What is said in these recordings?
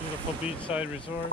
Beautiful beachside Resort.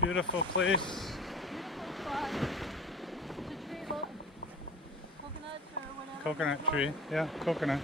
Beautiful place. Coconut. Coconut tree. Yeah, coconut.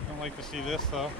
I don't like to see this though.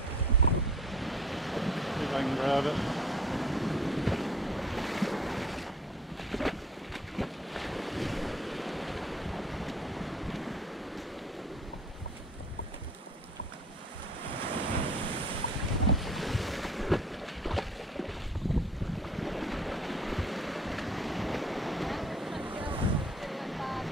See if I can grab it.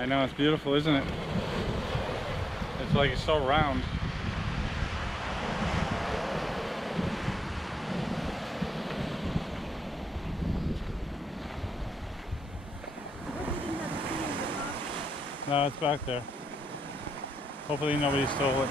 I know, it's beautiful, isn't it? It's like it's so round. No, it's back there. Hopefully nobody stole it.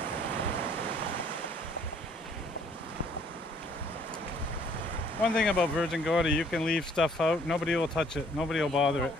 One thing about Virgin Gorda, you can leave stuff out. Nobody will touch it. Nobody will bother it.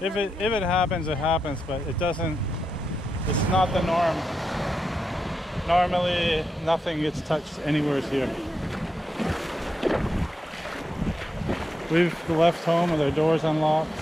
If it if it happens, it happens, but it doesn't. It's not the norm. Normally, nothing gets touched anywhere here. We've left home with our doors unlocked.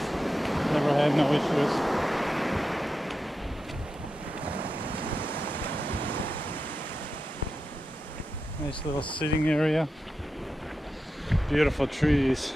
Never had no issues. Nice little sitting area. Beautiful trees.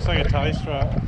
Looks like a tie strap.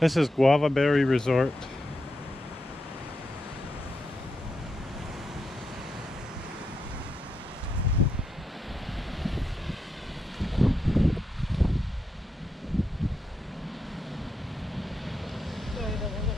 This is Guavaberry Resort.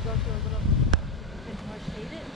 Go a little bit more shaded.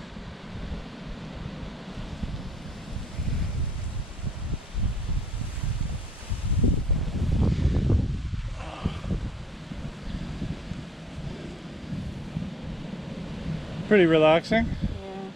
Pretty relaxing. Yeah.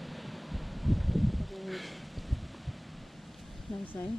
Nice, eh?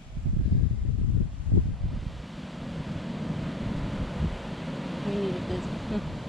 You needed this.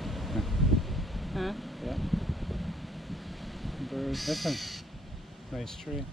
huh? Yeah. Bird. Nice tree.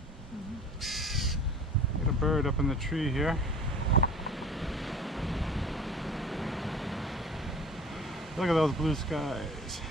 Got a bird up in the tree here. Look at those blue skies.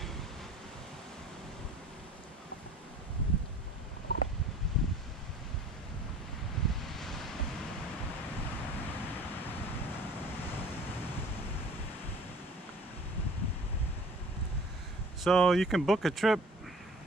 So you can book a trip,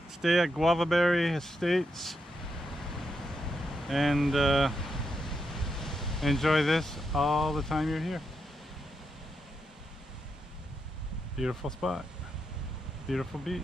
stay at Guavaberry Estates, and uh, enjoy this all the time you're here. Beautiful spot, beautiful beach.